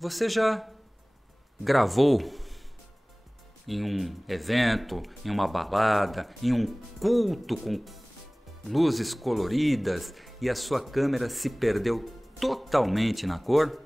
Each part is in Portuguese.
Você já gravou em um evento, em uma balada, em um culto com luzes coloridas e a sua câmera se perdeu totalmente na cor?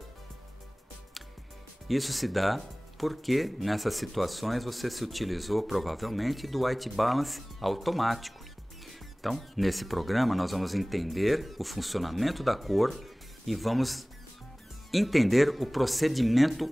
Isso se dá porque nessas situações você se utilizou provavelmente do white balance automático. Então, nesse programa nós vamos entender o funcionamento da cor e vamos entender o procedimento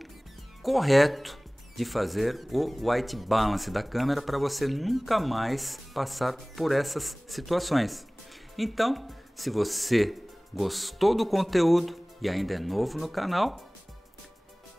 correto de fazer o white balance da câmera para você nunca mais passar por essas situações. Então, se você gostou do conteúdo e ainda é novo no canal,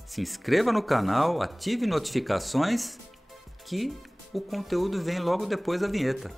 se inscreva no canal, ative notificações que o conteúdo vem logo depois da vinheta.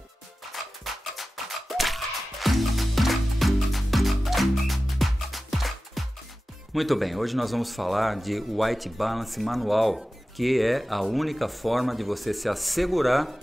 Muito bem, hoje nós vamos falar de White Balance Manual, que é a única forma de você se assegurar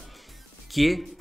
que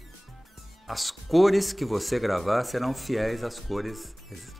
as cores que você gravar serão fiéis às cores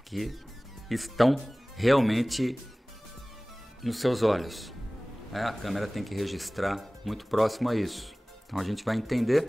que estão realmente nos seus olhos. É, a câmera tem que registrar muito próximo a isso. Então a gente vai entender.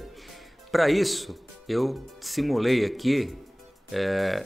Para isso, eu simulei aqui é,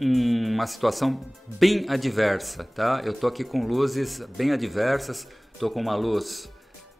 uma situação bem adversa, tá? Eu tô aqui com luzes bem adversas, tô com uma luz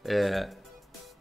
é,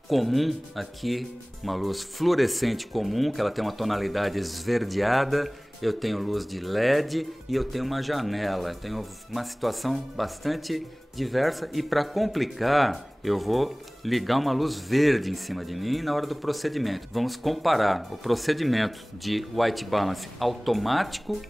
comum aqui, uma luz fluorescente comum, que ela tem uma tonalidade esverdeada eu tenho luz de LED e eu tenho uma janela. Eu tenho uma situação bastante diversa e para complicar, eu vou ligar uma luz verde em cima de mim na hora do procedimento. Vamos comparar o procedimento de white balance automático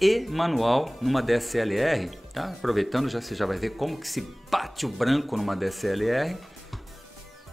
e manual numa DSLR, tá? Aproveitando já você já vai ver como que se bate o branco numa DSLR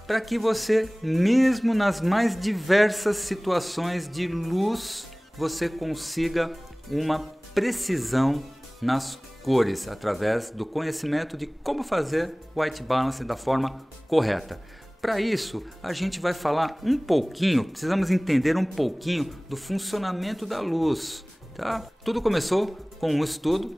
para que você mesmo nas mais diversas situações de luz você consiga uma precisão nas cores através do conhecimento de como fazer white balance da forma correta. Para isso, a gente vai falar um pouquinho, precisamos entender um pouquinho do funcionamento da luz. Tá? Tudo começou com um estudo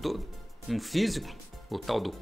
de um físico, o tal do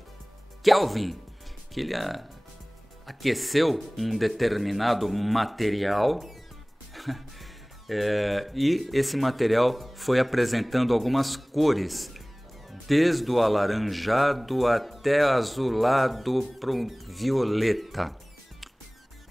Kelvin, que ele aqueceu um determinado material É, e esse material foi apresentando algumas cores, desde o alaranjado até azulado para o violeta.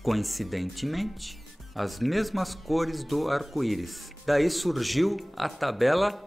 Coincidentemente, as mesmas cores do arco-íris. Daí surgiu a tabela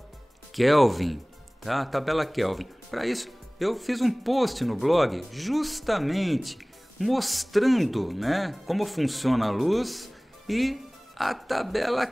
Kelvin, tá? A tabela Kelvin. Para isso, eu fiz um post no blog justamente mostrando, né, como funciona a luz e a tabela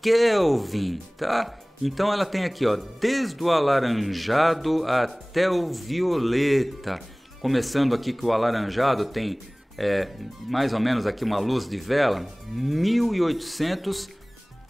Kelvin, tá? Então ela tem aqui, ó, desde o alaranjado até o violeta. Começando aqui que o alaranjado tem é, mais ou menos aqui uma luz de vela, 1800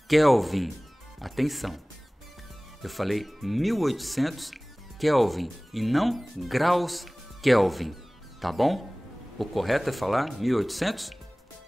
Kelvin. Atenção, eu falei 1800 Kelvin e não graus Kelvin, tá bom? O correto é falar 1800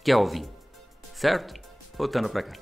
Kelvin, certo? Voltando para cá.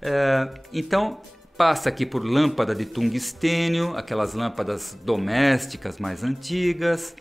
É, então, passa aqui por lâmpada de tungstênio, aquelas lâmpadas domésticas mais antigas.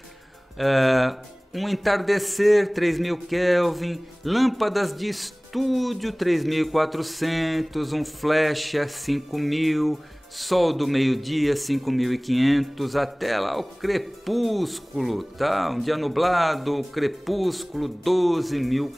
É, um entardecer 3000 Kelvin, lâmpadas de estúdio 3400, um flash 5000, sol do meio-dia 5500, até lá o crepúsculo, tá? Um dia nublado, crepúsculo 12000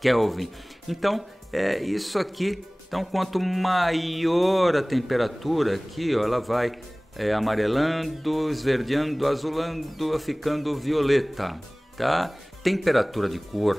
Kelvin. Então, é isso aqui. Então, quanto maior a temperatura aqui, ó, ela vai é, amarelando, esverdeando, azulando, ficando violeta, tá? Temperatura de cor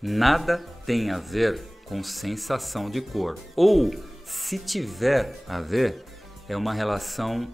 nada tem a ver com sensação de cor. Ou, se tiver a ver, é uma relação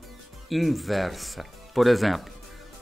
inversa. Por exemplo,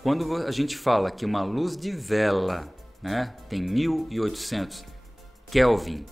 quando a gente fala que uma luz de vela né, tem 1800 Kelvin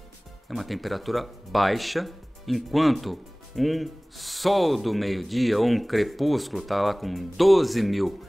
é uma temperatura baixa, enquanto um sol do meio-dia ou um crepúsculo está lá com 12 mil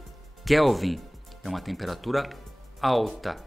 Kelvin, é uma temperatura alta,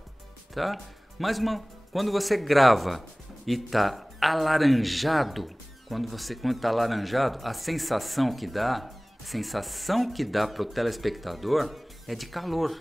tá? Mas uma, quando você grava e está alaranjado, quando você quando está alaranjado, a sensação que dá, a sensação que dá para o telespectador é de calor.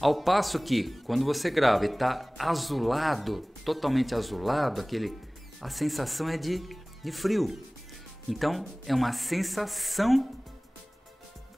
Ao passo que quando você grava e está azulado, totalmente azulado, aquele, a sensação é de, de frio. Então é uma sensação,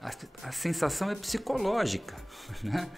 a, a sensação é psicológica, né?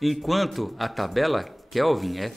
Enquanto a tabela Kelvin é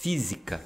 física.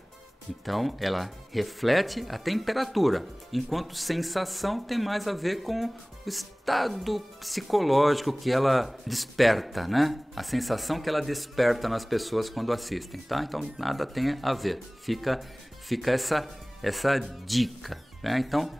Então ela reflete a temperatura, enquanto sensação tem mais a ver com o estado psicológico que ela desperta, né? A sensação que ela desperta nas pessoas quando assistem, tá? Então nada tem a ver. Fica fica essa essa dica, né? Então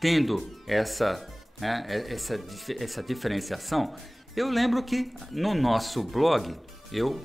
tendo essa né, essa essa diferenciação, eu lembro que no nosso blog eu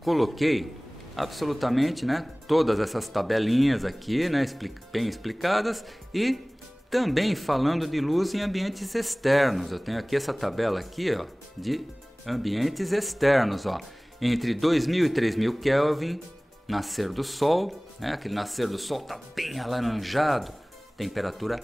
coloquei absolutamente né, todas essas tabelinhas aqui, né, bem explicadas e também falando de luz em ambientes externos. Eu tenho aqui essa tabela aqui, ó, de ambientes externos, ó, entre 2000 e 3000 Kelvin, nascer do sol, né, aquele nascer do sol está bem alaranjado, temperatura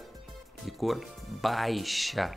de cor baixa,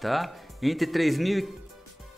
tá? Entre 3000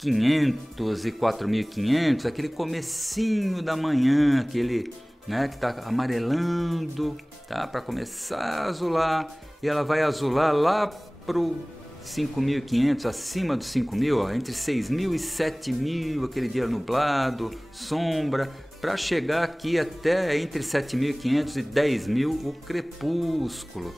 500 e 4500, aquele comecinho da manhã, aquele né, que está amarelando, tá? Para começar a azular e ela vai azular lá pro 5.500, acima dos 5.000, entre 6.000 e 7.000, aquele dia nublado, sombra, para chegar aqui até entre 7.500 e 10.000 o crepúsculo,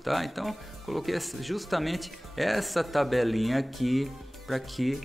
tá? Então coloquei justamente essa tabelinha aqui para que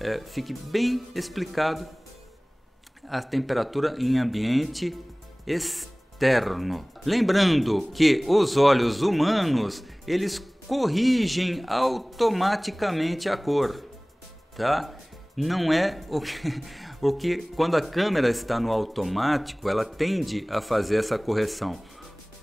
é, fique bem explicado a temperatura em ambiente externo. Lembrando que os olhos humanos eles corrigem automaticamente a cor, tá? Não é o que, o que quando a câmera está no automático ela tende a fazer essa correção.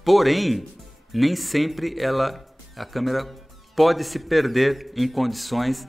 Porém, nem sempre ela a câmera pode se perder em condições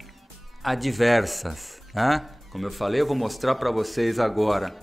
adversas. Né? Como eu falei, eu vou mostrar para vocês agora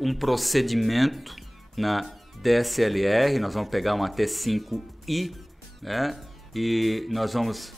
um procedimento na DSLR. Nós vamos pegar uma T5i né? e nós vamos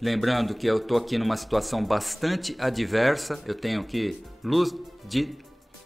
lembrando que eu estou aqui numa situação bastante adversa. Eu tenho aqui luz de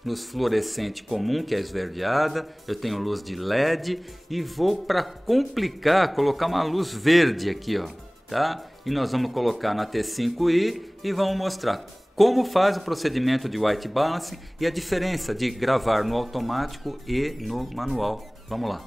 luz fluorescente comum, que é esverdeada, eu tenho luz de LED e vou para complicar colocar uma luz verde aqui, ó, tá? E nós vamos colocar na T5i e vamos mostrar como faz o procedimento de white balance e a diferença de gravar no automático e no manual. Vamos lá.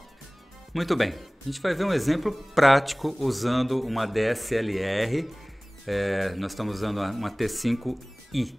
Muito bem, a gente vai ver um exemplo prático usando uma DSLR. É, nós estamos usando uma T5i,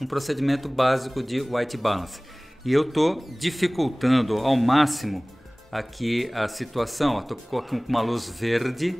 um procedimento básico de white balance. E eu estou dificultando ao máximo aqui a situação. Estou com uma luz verde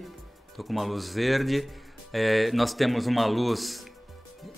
Estou com uma luz verde. É, nós temos uma luz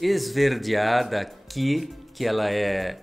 esverdeada aqui, que ela é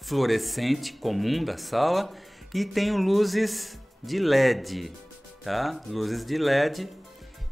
fluorescente comum da sala. E tenho luzes de LED, tá? Luzes de LED.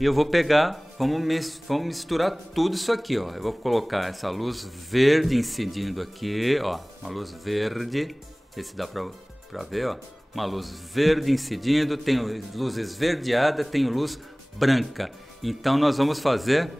E eu vou pegar, vamos, vamos misturar tudo isso aqui, ó. Eu vou colocar essa luz verde incidindo aqui, ó. Uma luz verde, ver se dá para ver, ó. Uma luz verde incidindo, tenho luz esverdeada, tenho luz branca. Então nós vamos fazer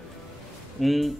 um,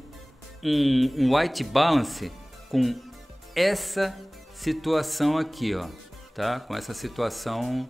um, um white balance com essa situação aqui, ó, tá? Com essa situação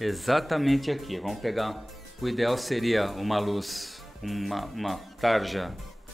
exatamente aqui. Vamos pegar, o ideal seria uma luz, uma, uma tarja,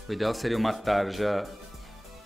o ideal seria uma tarja,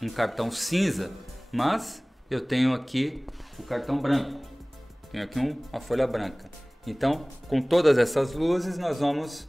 um cartão cinza, mas eu tenho aqui o cartão branco, tenho aqui um, uma folha branca. Então, com todas essas luzes, nós vamos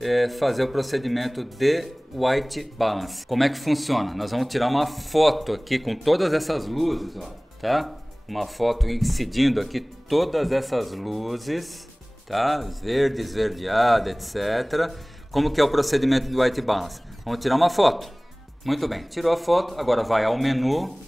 é, fazer o procedimento de white balance. Como é que funciona? Nós vamos tirar uma foto aqui com todas essas luzes, ó, tá? Uma foto incidindo aqui todas essas luzes, tá? Verde, esverdeada, etc. Como que é o procedimento de white balance? Vamos tirar uma foto. Muito bem, tirou a foto, agora vai ao menu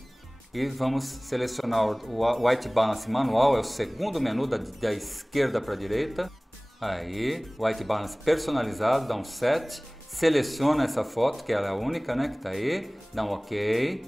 e vamos selecionar o White Balance manual, é o segundo menu da, da esquerda para a direita. Aí, White Balance personalizado, dá um set, seleciona essa foto, que ela é a única, né, que está aí, dá um OK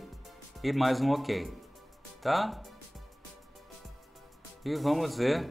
e mais um OK, tá? E vamos ver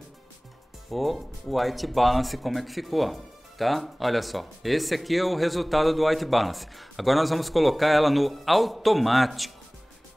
o White Balance como é que ficou, tá? Olha só, esse aqui é o resultado do white balance. Agora nós vamos colocar ela no automático.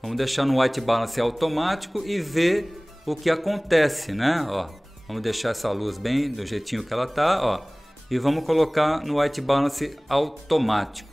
Vamos deixar no white balance automático e ver o que acontece, né? Ó, vamos deixar essa luz bem do jeitinho que ela tá, ó. E vamos colocar no white balance automático.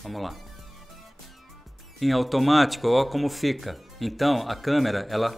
Vamos lá. Em automático, ó como fica. Então a câmera ela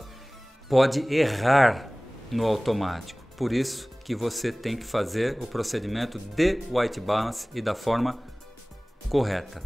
pode errar no automático. Por isso que você tem que fazer o procedimento de white balance e da forma correta.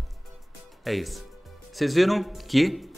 É isso. Vocês viram que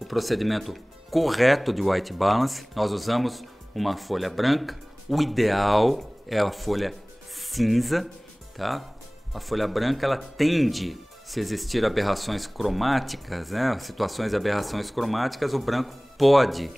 o procedimento correto de white balance, nós usamos uma folha branca. O ideal é a folha cinza, tá? A folha branca ela tende, se existir aberrações cromáticas, né? situações de aberrações cromáticas, o branco pode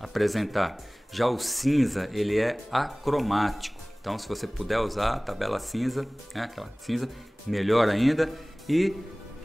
apresentar. Já o cinza ele é acromático. Então, se você puder usar a tabela cinza, né? aquela cinza, melhor ainda. E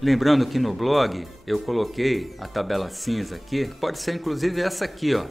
Lembrando que no blog eu coloquei a tabela cinza aqui, pode ser inclusive essa aqui, ó.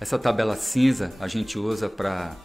Essa tabela cinza a gente usa para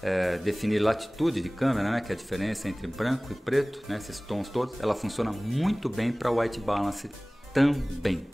é, definir latitude de câmera, né, que é a diferença entre branco e preto, né, esses tons todos. Ela funciona muito bem para white balance também.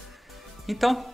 Então,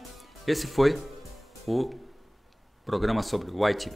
esse foi o programa sobre white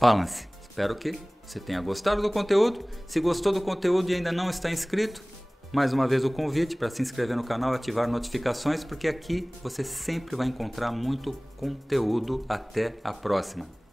balance. Espero que você tenha gostado do conteúdo. Se gostou do conteúdo e ainda não está inscrito, mais uma vez o convite para se inscrever no canal ativar notificações, porque aqui você sempre vai encontrar muito conteúdo. Até a próxima!